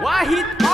Why he...